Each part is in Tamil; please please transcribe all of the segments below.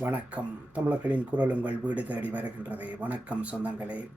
வணக்கம். தமிழர்களின் குரல் உங்கள் வீடு தேடி வருகின்றது. வணக்கம் சொந்தங்களே.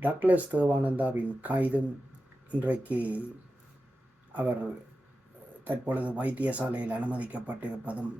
டாக்டர்ஸ் தேவானந்தாவின் கைதும் இன்றைக்கு அவர் தற்பொழுது வைத்தியசாலையில் அனுமதிக்கப்பட்டிருப்பதும்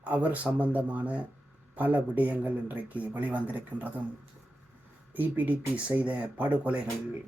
அவர் சம்பந்தமான பல விடயங்கள் இன்றைக்கு வெளிவந்திருக்கின்றதும் இபிடிபி செய்த படுகொலைகள்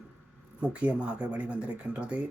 முக்கியமாக வெளிவந்திருக்கின்றது.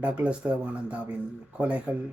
டக்ளஸ் தேவானந்தாவின் கொலைகள்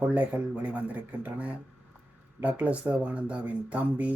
கொள்ளைகள் வெளிவந்திருக்கின்றன. டக்ளஸ் தேவானந்தாவின் தம்பி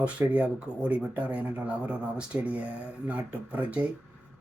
ஆஸ்திரேலியாவுக்கு ஓடிவிட்டார். ஏனென்றால் அவர் ஒரு ஆஸ்திரேலிய நாட்டு பிரஜை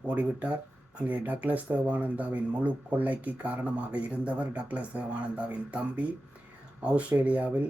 ஓடிவிட்டார். அங்கே டக்ளஸ் தேவானந்தாவின் முழு கொள்ளைக்கு காரணமாக இருந்தவர் டக்ளஸ் தேவானந்தாவின் தம்பி. ஆஸ்திரேலியாவில்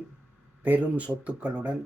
பெரும் சொத்துக்களுடன்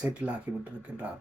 செட்டில் ஆகிவிட்டிருக்கின்றார்.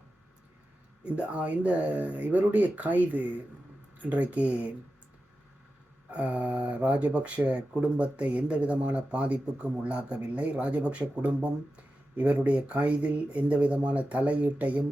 இந்த இந்த இவருடைய கைது இன்றைக்கு ராஜபக்ஷ குடும்பத்தை எந்த விதமான பாதிப்புக்கும் உள்ளாக்கவில்லை. ராஜபக்ஷ குடும்பம் இவருடைய கைதில் எந்த விதமான தலையீட்டையும்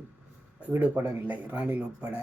ஈடுபடவில்லை ராணில் உட்பட.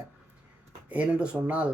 ஏனென்று சொன்னால்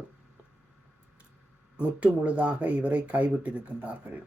முற்று முழுதாக இவரை கைவிட்டிருக்கின்றார்கள்.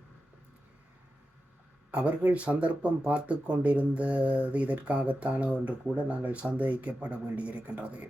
அவர்கள் சந்தர்ப்பம் பார்த்து கொண்டிருந்தது இதற்காகத்தானோ என்று கூட நாங்கள் சந்தேகிக்கப்பட வேண்டியிருக்கின்றது.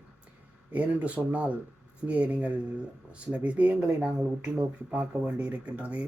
ஏனென்று சொன்னால் இங்கே நீங்கள் சில விஷயங்களை நாங்கள் உற்று நோக்கி பார்க்க வேண்டியிருக்கின்றது.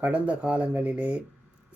கடந்த காலங்களிலே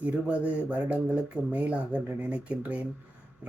இருபது வருடங்களுக்கு மேலாக என்று நினைக்கின்றேன்.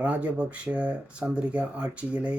ராஜபக்ஷ சந்திரிகா ஆட்சியிலே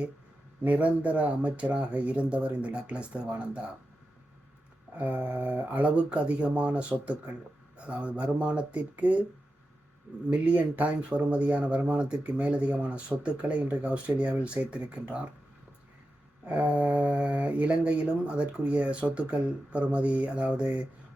நிரந்தர அமைச்சராக இருந்தவர் இந்த டக்ளஸ் தேவானந்தா. அளவுக்கு அதிகமான சொத்துக்கள் அதாவது வருமானத்திற்கு மில்லியன் டைம்ஸ் வருமதியான வருமானத்திற்கு மேலதிகமான சொத்துக்களை இன்றைக்கு ஆஸ்திரேலியாவில் சேர்த்திருக்கின்றார். இலங்கையிலும் அதற்குரிய சொத்துக்கள் பெறுமதி அதாவது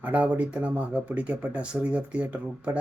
அடாவடித்தனமாக பிடிக்கப்பட்ட சிறிதர் தியேட்டர் உட்பட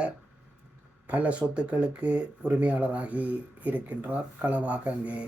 பல சொத்துக்களுக்கு உரிமையாளராகி இருக்கின்றார். களவாக அங்கே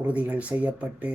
உறுதிகள் செய்யப்பட்டு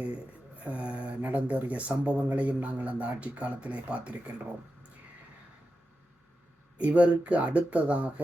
நடந்தறிய சம்பவங்களையும் நாங்கள் அந்த ஆட்சி காலத்திலே பார்த்திருக்கின்றோம். இவருக்கு அடுத்ததாக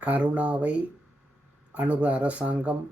கருணாவை அணுக அரசாங்கம்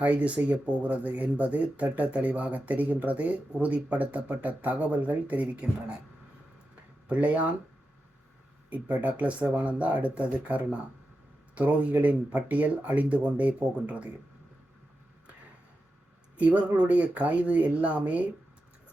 கைது செய்ய போகிறது என்பது திட்ட தெளிவாக தெரிகின்றது. உறுதிப்படுத்தப்பட்ட தகவல்கள் தெரிவிக்கின்றன. பிள்ளையான் இப்போ டக்ளஸ் சிவானந்தா அடுத்தது கருணா. துரோகிகளின் பட்டியல் அழிந்து கொண்டே போகின்றது. இவர்களுடைய கைது எல்லாமே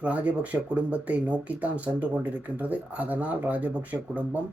ராஜபக்ஷ குடும்பத்தை நோக்கித்தான் சென்று கொண்டிருக்கின்றது. அதனால் ராஜபக்ஷ குடும்பம்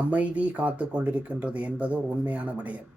அமைதி காத்து கொண்டிருக்கின்றது என்பது ஒரு உண்மையான விடயம்.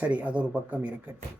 சரி அது ஒரு பக்கம் இருக்கட்டும்.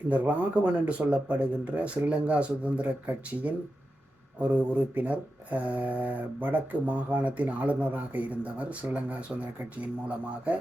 இந்த ராகவன் என்று சொல்லப்படுகின்ற ஸ்ரீலங்கா சுதந்திர கட்சியின் ஒரு உறுப்பினர் வடக்கு மாகாணத்தின் ஆளுநராக இருந்தவர் ஸ்ரீலங்கா சுதந்திர கட்சியின் மூலமாக.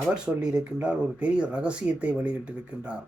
அவர் சொல்லியிருக்கின்றார் ஒரு பெரிய ரகசியத்தை வெளியிட்டிருக்கின்றார்.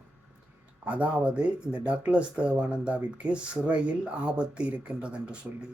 அதாவது இந்த டக்ளஸ் தேவானந்தாவிற்கு சிறையில் ஆபத்து இருக்கின்றது என்று சொல்லி.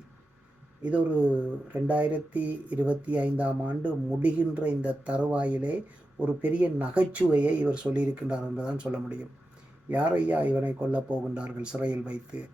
இது ஒரு ரெண்டாயிரத்தி இருபத்தி ஐந்தாம் ஆண்டு முடிகின்ற இந்த தருவாயிலே ஒரு பெரிய நகைச்சுவையை இவர் சொல்லியிருக்கின்றார் என்றுதான் சொல்ல முடியும். யார் ஐயா இவனை கொல்லப் போகின்றார்கள் சிறையில் வைத்து?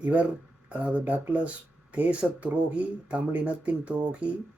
இவர் அதாவது டக்ளஸ் தேச துரோகி தமிழினத்தின் துரோகி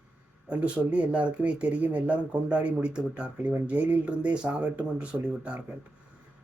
என்று சொல்லி எல்லாருக்குமே தெரியும். எல்லாரும் கொண்டாடி முடித்து விட்டார்கள். இவன் ஜெயிலில் இருந்தே சாகட்டும் என்று சொல்லிவிட்டார்கள்.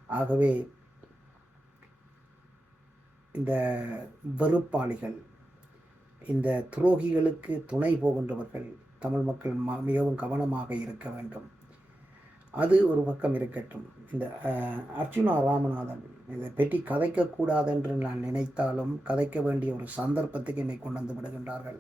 ஆகவே இந்த வெறுப்பாளிகள் இந்த துரோகிகளுக்கு துணை போகின்றவர்கள் தமிழ் மக்கள் ம- மிகவும் கவனமாக இருக்க வேண்டும். அது ஒரு பக்கம் இருக்கட்டும். இந்த அர்ஜுனா அர்ச்சுனா ராமநாதன் இதை பற்றி கதைக்கக்கூடாது என்று நான் நினைத்தாலும் கதைக்க வேண்டிய ஒரு சந்தர்ப்பத்துக்கு என்னை கொண்டு வந்து விடுகின்றார்கள்.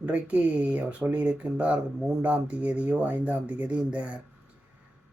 இன்றைக்கு அவர் சொல்லியிருக்கின்றார் மூன்றாம் தேதியோ ஐந்தாம் தேதி இந்த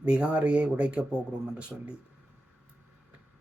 விகாரியை உடைக்கப் போகிறோம் என்று சொல்லி.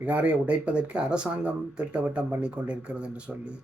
விகாரியை உடைப்பதற்கு அரசாங்கம் திட்டவட்டம் பண்ணி கொண்டிருக்கிறது என்று சொல்லி.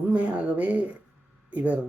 உண்மையாகவே இவர்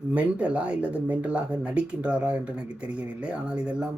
மென்டலா இல்லது மென்டலாக நடிக்கின்றாரா என்று எனக்கு தெரியவில்லை. ஆனால் இதெல்லாம்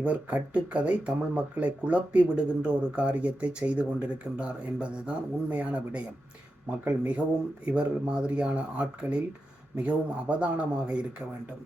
இவர் கட்டுக்கதை தமிழ் மக்களை குழப்பி விடுகின்ற ஒரு காரியத்தை செய்து கொண்டிருக்கின்றார் என்பதுதான் உண்மையான விடயம். மக்கள் மிகவும் இவர் மாதிரியான ஆட்களில் மிகவும் அவதானமாக இருக்க வேண்டும்.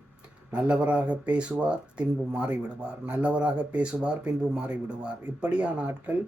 நல்லவராக பேசுவார் பின்பு மாறிவிடுவார். நல்லவராக பேசுவார் பின்பு மாறிவிடுவார். இப்படியான ஆட்கள்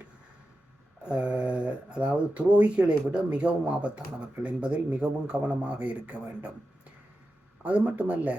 அதாவது துரோகிகளை விட மிகவும் ஆபத்தானவர்கள் என்பதில் மிகவும் கவனமாக இருக்க வேண்டும். அது மட்டுமல்ல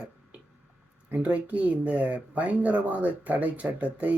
இன்றைக்கு இந்த பயங்கரவாத தடை சட்டத்தை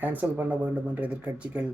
கேன்சல் பண்ண வேண்டும் என்ற எதிர்க்கட்சிகள்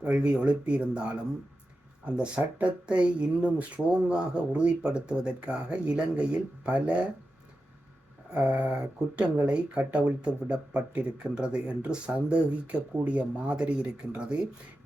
கேள்வி எழுப்பியிருந்தாலும் அந்த சட்டத்தை இன்னும் ஸ்ட்ராங்காக உறுதிப்படுத்துவதற்காக இலங்கையில் பல குற்றங்களை கட்டவிழ்த்து விடப்பட்டிருக்கின்றது என்று சந்தேகிக்கக்கூடிய மாதிரி இருக்கின்றது.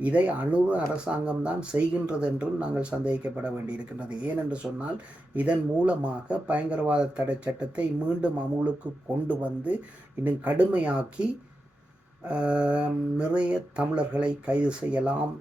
இதை அணுவ அரசாங்கம் தான் செய்கின்றது என்றும் நாங்கள் சந்தேகிக்கப்பட வேண்டியிருக்கின்றது. ஏனென்று சொன்னால் இதன் மூலமாக பயங்கரவாத தடை சட்டத்தை மீண்டும் அமுலுக்கு கொண்டு வந்து இன்னும் கடுமையாக்கி நிறைய தமிழர்களை கைது செய்யலாம்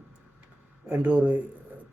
என்ற ஒரு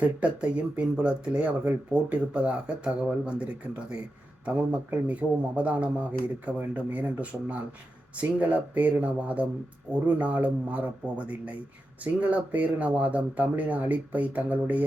திட்டத்தையும் பின்புலத்திலே அவர்கள் போட்டிருப்பதாக தகவல் வந்திருக்கின்றது. தமிழ் மக்கள் மிகவும் அவதானமாக இருக்க வேண்டும் ஏனென்று சொன்னால் சிங்கள பேரினவாதம் ஒரு நாளும் மாறப்போவதில்லை. சிங்கள பேரினவாதம் தமிழின அழிப்பை தங்களுடைய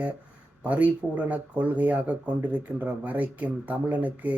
பரிபூரண கொள்கையாக கொண்டிருக்கின்ற வரைக்கும் தமிழனுக்கு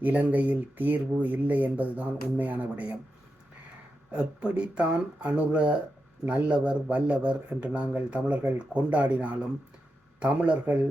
இலங்கையில் தீர்வு இல்லை என்பதுதான் உண்மையான விடயம். எப்படித்தான் அணுக நல்லவர் வல்லவர் என்று நாங்கள் தமிழர்கள் கொண்டாடினாலும் தமிழர்கள்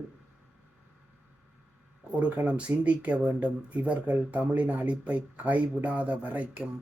ஒரு கணம் சிந்திக்க வேண்டும். இவர்கள் தமிழின் அழிப்பை கைவிடாத வரைக்கும்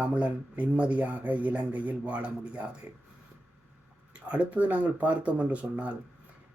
தமிழன் நிம்மதியாக இலங்கையில் வாழ முடியாது. அடுத்தது நாங்கள் பார்த்தோம் என்று சொன்னால்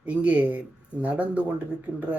இங்கே நடந்து கொண்டிருக்கின்ற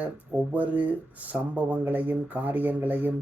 ஒவ்வொரு சம்பவங்களையும் காரியங்களையும்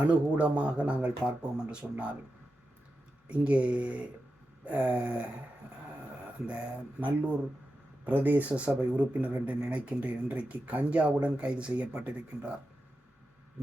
அனுகூலமாக நாங்கள் பார்ப்போம் என்று சொன்னால் இங்கே அந்த நல்லூர் பிரதேச சபை உறுப்பினர் என்று நினைக்கின்றேன். இன்றைக்கு கஞ்சாவுடன் கைது செய்யப்பட்டிருக்கின்றார்.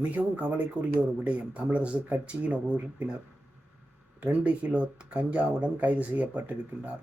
மிகவும் கவலைக்குரிய ஒரு விடயம் தமிழரசு கட்சியின் ஒரு உறுப்பினர் ரெண்டு கிலோ கஞ்சாவுடன் கைது செய்யப்பட்டிருக்கின்றார்.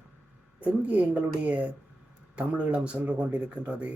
எங்கே எங்களுடைய தமிழீழம் சென்று கொண்டிருக்கின்றது?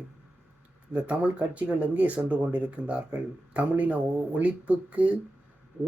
இந்த தமிழ் கட்சிகள் எங்கே சென்று கொண்டிருக்கின்றார்கள்? தமிழின ஒழிப்புக்கு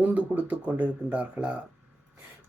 ஊந்து கொடுத்து கொண்டிருக்கின்றார்களா?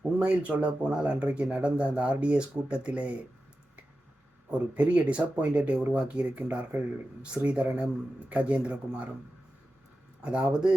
உண்மையில் சொல்ல போனால் அன்றைக்கு நடந்த அந்த ஆர்டிஎஸ் கூட்டத்திலே ஒரு பெரிய டிசப்பாயிண்டட்டை உருவாக்கி இருக்கின்றார்கள் ஸ்ரீதரனும் கஜேந்திரகுமாரும். அதாவது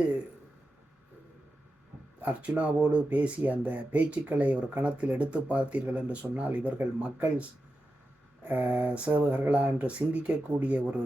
அர்ச்சுனாவோடு பேசிய அந்த பேச்சுக்களை ஒரு கணத்தில் எடுத்து பார்த்தீர்கள் என்று சொன்னால் இவர்கள் மக்கள் சேவகர்களா என்று சிந்திக்கக்கூடிய ஒரு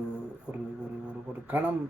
ஒரு ஒரு ஒரு ஒரு கணம்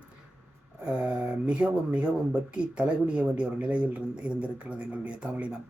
மிகவும் மிகவும் வெட்கி தலைகுனிய வேண்டிய ஒரு நிலையில் இருந்திருக்கிறது எங்களுடைய தமிழினம்.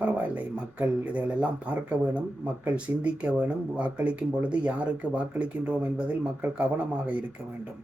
பரவாயில்லை. மக்கள் இதைகளெல்லாம் பார்க்க வேணும். மக்கள் சிந்திக்க வேணும். வாக்களிக்கும் பொழுது யாருக்கு வாக்களிக்கின்றோம் என்பதில் மக்கள் கவனமாக இருக்க வேண்டும்.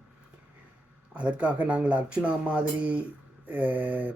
அதற்காக நாங்கள் அர்ச்சுனா மாதிரி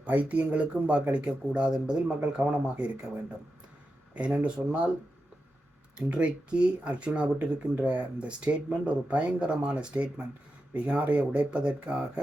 பைத்தியங்களுக்கும் வாக்களிக்கக்கூடாது என்பதில் மக்கள் கவனமாக இருக்க வேண்டும். ஏனென்று சொன்னால் இன்றைக்கு அர்ச்சுனா விட்டிருக்கின்ற இந்த ஸ்டேட்மெண்ட் ஒரு பயங்கரமான ஸ்டேட்மெண்ட் விகாரையை உடைப்பதற்காக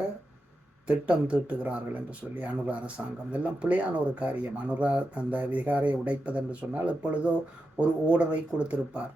திட்டம் தீட்டுகிறார்கள் என்று சொல்லி அனுரா அரசாங்கம். இதெல்லாம் பிழையான ஒரு காரியம். அனுரா அந்த விகாரை உடைப்பது என்று சொன்னால் எப்பொழுதோ ஒரு ஓர்டரை கொடுத்திருப்பார்.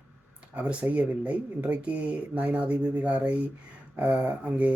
அவர் செய்யவில்லை. இன்றைக்கு நயனாதிபதி விகாரை அங்கே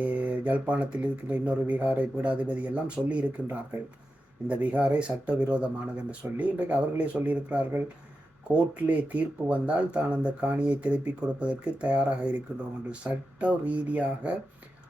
ஜல்பானத்தில் இருக்கின்ற இன்னொரு விகாரை பீடாதிபதி எல்லாம் சொல்லி இருக்கின்றார்கள். இந்த விகாரை சட்டவிரோதமானது என்று சொல்லி இன்றைக்கு அவர்களே சொல்லியிருக்கிறார்கள் கோர்ட்டிலே தீர்ப்பு வந்தால் தான் அந்த காணியை திருப்பி கொடுப்பதற்கு தயாராக இருக்கின்றோம் என்று சட்ட ரீதியாக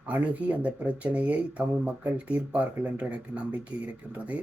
அணுகி அந்த பிரச்சனையை தமிழ் மக்கள் தீர்ப்பார்கள் என்று எனக்கு நம்பிக்கை இருக்கின்றது.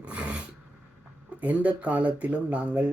எந்த காலத்திலும் நாங்கள்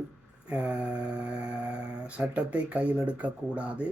சட்டத்தை கையில் எடுக்கக்கூடாது.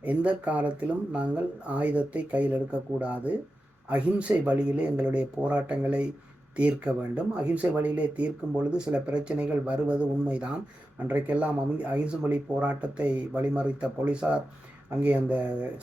எந்த காலத்திலும் நாங்கள் ஆயுதத்தை கையில் எடுக்கக்கூடாது. அகிம்சை வழியிலே எங்களுடைய போராட்டங்களை தீர்க்க வேண்டும். அகிம்சை வழியிலே தீர்க்கும் பொழுது சில பிரச்சனைகள் வருவது உண்மைதான். அன்றைக்கெல்லாம் அகிம்சை வழி போராட்டத்தை வழிமறித்த போலீசார் அங்கே அந்த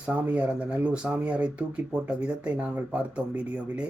சாமியார் அந்த நல்லூர் சாமியாரை தூக்கி போட்ட விதத்தை நாங்கள் பார்த்தோம் வீடியோவிலே.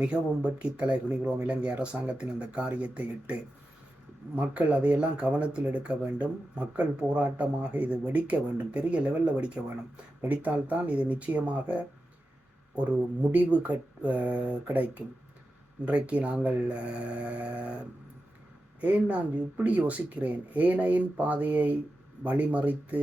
மிகவும் வெட்கி தலை குனிகிறோம் இலங்கை அரசாங்கத்தின் அந்த காரியத்தை இட்டு மக்கள் அதையெல்லாம் கவனத்தில் எடுக்க வேண்டும். மக்கள் போராட்டமாக இது வெடிக்க வேண்டும். பெரிய லெவலில் வெடிக்க வேண்டும் வெடித்தால்தான் இது நிச்சயமாக ஒரு முடிவு கட் கிடைக்கும். இன்றைக்கு நாங்கள் ஏன் நான் இப்படி யோசிக்கிறேன்? ஏனையின் பாதையை வழிமறித்து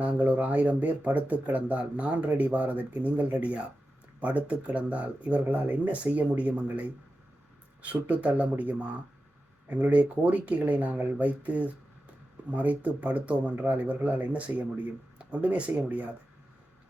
நாங்கள் ஒரு ஆயிரம் பேர் படுத்து கிடந்தால் நான் ரெடி வாரதற்கு நீங்கள் ரெடியா படுத்து கிடந்தால் இவர்களால் என்ன செய்ய முடியும் எங்களை? சுட்டு தள்ள முடியுமா? எங்களுடைய கோரிக்கைகளை நாங்கள் வைத்து மறைத்து படுத்தோம் என்றால் இவர்களால் என்ன செய்ய முடியும்? ஒன்றுமே செய்ய முடியாது.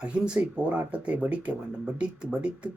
அகிம்சை போராட்டத்தை வெடிக்க வேண்டும். வெடித்து வெடித்து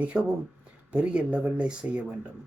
மிகவும் பெரிய லெவலில் செய்ய வேண்டும்.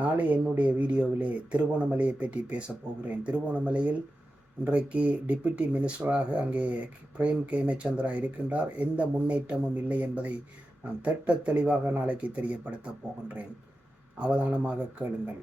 நாளை என்னுடைய வீடியோவிலே திருவோணமலையை பற்றி பேசப் போகிறேன். திருவோணமலையில் இன்றைக்கு டிப்யூட்டி மினிஸ்டராக அங்கே பிரேம் கேமச்சந்திரா இருக்கின்றார். எந்த முன்னேற்றமும் இல்லை என்பதை நான் திட்ட தெளிவாக நாளைக்கு தெரியப்படுத்தப் போகின்றேன். அவதானமாக கேளுங்கள்.